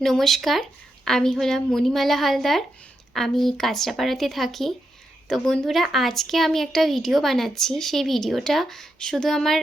নমস্কার, আমি হলাম মণিমালা হালদার, আমি কাঁচরাপাড়াতে থাকি। তো বন্ধুরা, আজকে আমি একটা ভিডিও বানাচ্ছি। সেই ভিডিওটা শুধু আমার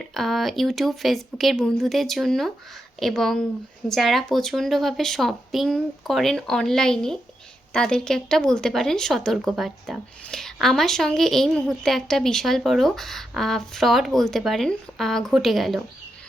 ইউটিউব ফেসবুকের বন্ধুদের জন্য এবং যারা প্রচণ্ডভাবে শপিং করেন অনলাইনে তাদেরকে একটা বলতে পারেন সতর্কবার্তা। আমার সঙ্গে এই মুহূর্তে একটা বিশাল বড় ফ্রড বলতে পারেন ঘটে গেল।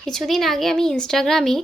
কিছুদিন আগে আমি ইনস্টাগ্রামে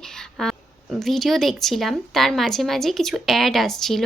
ভিডিও দেখছিলাম, তার মাঝে মাঝে কিছু অ্যাড আসছিল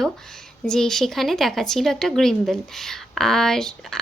যে সেখানে দেখাচ্ছিল একটা গ্রিমবেল আর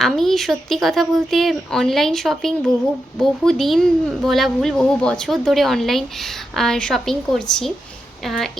আমি সত্যি কথা বলতে অনলাইন শপিং বহু বহু দিন বলা ভুল, বহু বছর ধরে অনলাইন শপিং করছি।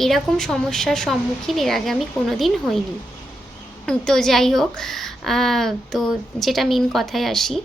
এরকম সমস্যার সম্মুখীন এর আগে আমি কোনো দিন হইনি। তো যাই হোক তো যেটা মেন কথায় আসি,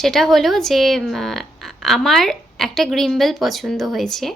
সেটা হলো যে আমার একটা গ্রিমবেল পছন্দ হয়েছে।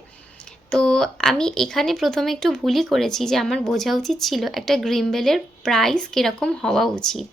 তো আমি এখানে প্রথমে একটু ভুলই করেছি যে আমার বোঝা উচিত ছিল একটা গ্রিমবেলের প্রাইস কীরকম হওয়া উচিত।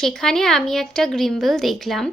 সেখানে আমি একটা গ্রিমবেল দেখলাম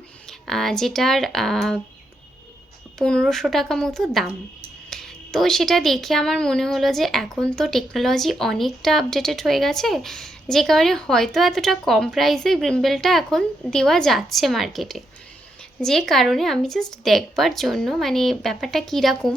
যেটার পনেরোশো টাকা মতো দাম। তো সেটা দেখে আমার মনে হলো যে এখন তো টেকনোলজি অনেকটা আপডেটেড হয়ে গেছে, যে কারণে হয়তো এতটা কম প্রাইসে গ্রিমবেলটা এখন দেওয়া যাচ্ছে মার্কেটে যে কারণে আমি জাস্ট দেখবার জন্য মানে ব্যাপারটা কীরকম,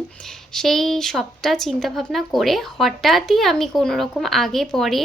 সেই সবটা চিন্তাভাবনা করে হঠাৎই আমি কোনো রকম আগে পরে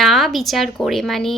না বিচার করে মানে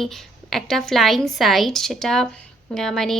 একটা ফ্লাইং সাইট সেটা মানে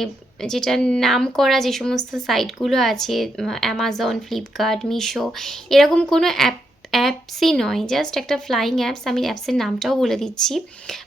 যেটা নাম করা যে সমস্ত সাইটগুলো আছে অ্যামাজন ফ্লিপকার্ট মিশো এরকম কোনো অ্যাপ অ্যাপসই নয় জাস্ট একটা ফ্লাইং অ্যাপস আমি অ্যাপসের নামটাও বলে দিচ্ছি।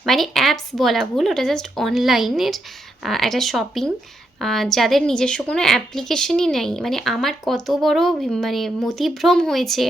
মানে অ্যাপস বলা ভুল, ওটা জাস্ট অনলাইনের একটা শপিং যাদের নিজস্ব কোনো অ্যাপ্লিকেশনই নেই মানে আমার কত বড় মানে মতিভ্রম হয়েছে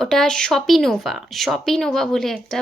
ওটা শপিনোভা শপিনোভা বলে একটা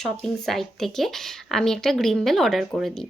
শপিং সাইট থেকে আমি একটা গ্রিমবেল অর্ডার করে দিই।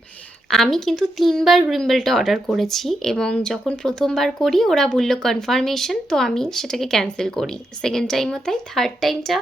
আমি কিন্তু তিনবার গ্রিমবেলটা অর্ডার করেছি এবং যখন প্রথমবার করি, ওরা বলল কনফার্মেশন তো আমি সেটাকে ক্যান্সেল করি। সেকেন্ড টাইমও তাই থার্ড টাইমটা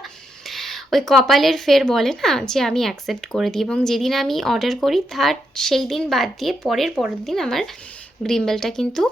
ওই কপালের ফের বলে না যে আমি অ্যাকসেপ্ট করে দিই এবং যেদিন আমি অর্ডার করি থার্ড সেই দিন বাদ দিয়ে পরের পরের দিন আমার গ্রিমবেলটা কিন্তু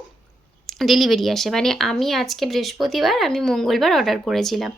ডেলিভারি আসে। মানে আমি আজকে বৃহস্পতিবার, আমি মঙ্গলবার অর্ডার করেছিলাম।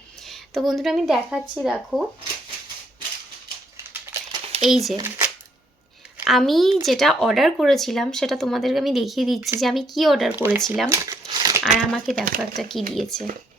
তো বন্ধুরা, আমি দেখাচ্ছি, দেখো। এই যে, আমি যেটা অর্ডার করেছিলাম, সেটা তোমাদেরকে আমি দেখিয়ে দিচ্ছি যে আমি কি অর্ডার করেছিলাম। আর আমাকে দেখো একটা কি দিয়েছে।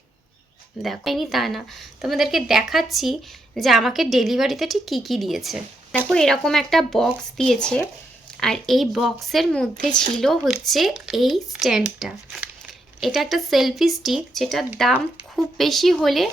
দেখো। এনি তা না। তোমাদেরকে দেখাচ্ছি যে আমাকে ডেলিভারিতে ঠিক কী কী দিয়েছে। দেখো, এরকম একটা বক্স দিয়েছে। আর এই বক্সের মধ্যে ছিল হচ্ছে এই স্ট্যান্ডটা এটা একটা সেলফি স্টিক যেটার দাম খুব বেশি হলে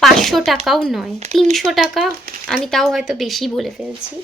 পাঁচশো টাকাও নয়, তিনশো টাকা। আমি তাও হয়তো বেশি বলে ফেলছি।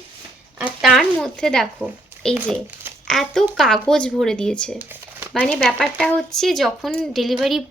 আর তার মধ্যে দেখো, এই যে এত কাগজ ভরে দিয়েছে। মানে ব্যাপারটা হচ্ছে যখন ডেলিভারি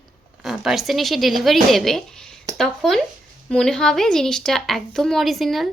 পার্সন এসে ডেলিভারি দেবে, তখন মনে হবে জিনিসটা একদম অরিজিনাল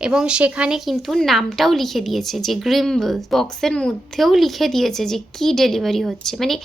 এবং সেখানে কিন্তু নামটাও লিখে দিয়েছে যে গ্রিমবল বক্সের মধ্যেও লিখে দিয়েছে যে কি ডেলিভারি হচ্ছে। মানে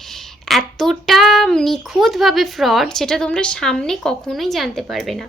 এতটা নিখুঁতভাবে ফ্রড যেটা তোমরা সামনে কখনোই জানতে পারবে না।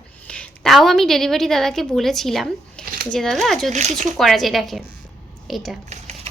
তাও আমি ডেলিভারি দাদাকে বলেছিলাম যে, দাদা, যদি কিছু করা যায়, দেখেন এটা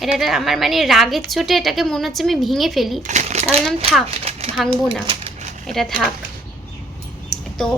এটা আমার মানে রাগের চোটে এটাকে মনে হচ্ছে আমি ভেঙে ফেলি। তাহলে থাক, ভাঙবো না। এটা থাক। তো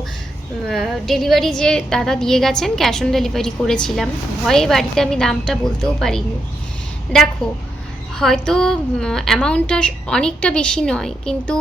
ডেলিভারি যে দাদা দিয়ে গেছেন ক্যাশ অন ডেলিভারি করেছিলাম। ভয়ে বাড়িতে আমি দামটা বলতেও পারিনি। দেখো, হয়তো অ্যামাউন্টটা অনেকটা বেশি নয়, কিন্তু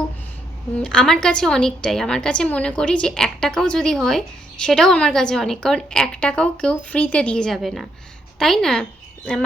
আমার কাছে অনেকটাই। আমার কাছে মনে করি যে এক টাকাও যদি হয়, সেটাও আমার কাছে অনেক, কারণ এক টাকাও কেউ ফ্রিতে দিয়ে যাবে না। তাই না?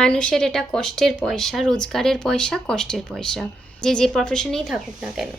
মানুষের এটা কষ্টের পয়সা, রোজগারের পয়সা, কষ্টের পয়সা। যে যে প্রফেশনেই থাকুক না কেন।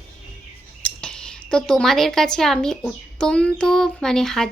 তো তোমাদের কাছে আমি অত্যন্ত মানে হাত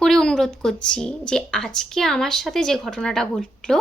করে অনুরোধ করছি যে আজকে আমার সাথে যে ঘটনাটা ঘটলো,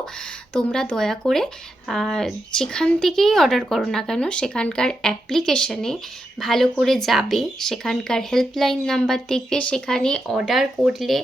তোমরা দয়া করে যেখান থেকেই অর্ডার করো না কেন, সেখানকার অ্যাপ্লিকেশনে ভালো করে যাবে, সেখানকার হেল্পলাইন নাম্বার দেখবে, সেখানে অর্ডার করলে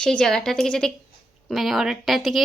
সেই জায়গাটা থেকে যাতে মানে অর্ডারটা থেকে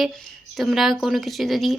তোমরা কোনো কিছু যদি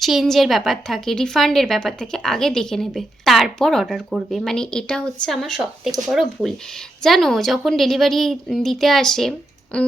চেঞ্জের ব্যাপার থাকে রিফান্ডের ব্যাপার থাকে, আগে দেখে নেবে। তারপর অর্ডার করবে। মানে এটা হচ্ছে আমার সব থেকে বড় ভুল। জানো, যখন ডেলিভারি দিতে আসে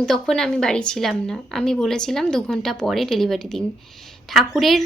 তখন আমি বাড়ি ছিলাম না। আমি বলেছিলাম দু ঘণ্টা পরে ডেলিভারি দিন। ঠাকুরের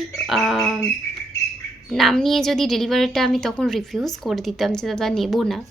নাম নিয়ে যদি ডেলিভারিটা আমি তখন রিফিউজ করে দিতাম যে, দাদা, নেব না।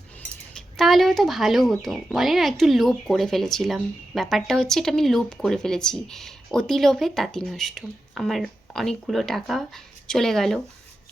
তাহলে হয়তো ভালো হতো। বলে না, একটু লোভ করে ফেলেছিলাম। ব্যাপারটা হচ্ছে এটা আমি লোভ করে ফেলেছি। অতি লোভে তাঁতি নষ্ট। আমার অনেকগুলো টাকা চলে গেল।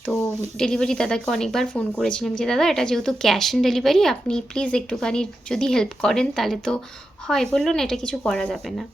তো ডেলিভারি দাদাকে অনেকবার ফোন করেছিলাম যে, দাদা, এটা যেহেতু ক্যাশ অন ডেলিভারি আপনি প্লিজ একটুখানি যদি হেল্প করেন তাহলে তো হয়। বলল, না, এটা কিছু করা যাবে না।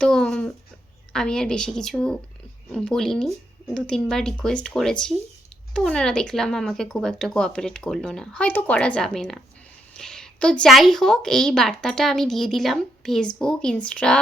তো আমি আর বেশি কিছু বলিনি। দু, তিনবার রিকোয়েস্ট করেছি। তো ওনারা দেখলাম আমাকে খুব একটা কোঅপারেট করল না। হয়তো করা যাবে না। তো যাই হোক, এই বার্তাটা আমি দিয়ে দিলাম ফেসবুক ইনস্টা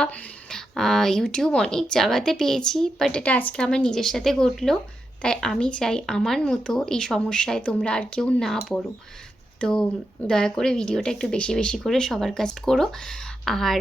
ইউটিউব অনেক জায়গাতে পেয়েছি বাট এটা আজকে আমার নিজের সাথে ঘটলো। তাই আমি চাই আমার মতো এই সমস্যায় তোমরা আর কেউ না পড়ো। তো দয়া করে ভিডিওটা একটু বেশি বেশি করে সবার কাজ করো। আর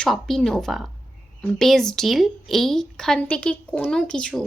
শপিনোভা বেস্ট ডিল এইখান থেকে কোনো কিছু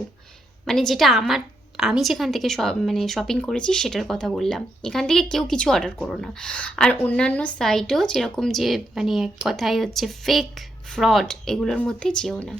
মানে যেটা আমার আমি যেখান থেকে মানে শপিং করেছি সেটার কথা বললাম। এখান থেকে কেউ কিছু অর্ডার করো না। আর অন্যান্য সাইটও যেরকম যে মানে এক কথায় হচ্ছে ফেক ফ্রড এগুলোর মধ্যে যেও না।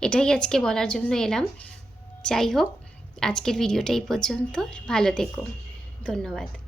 এটাই আজকে বলার জন্য এলাম। যাই হোক, আজকের ভিডিওটা এই পর্যন্ত। ভালো থেকো। ধন্যবাদ।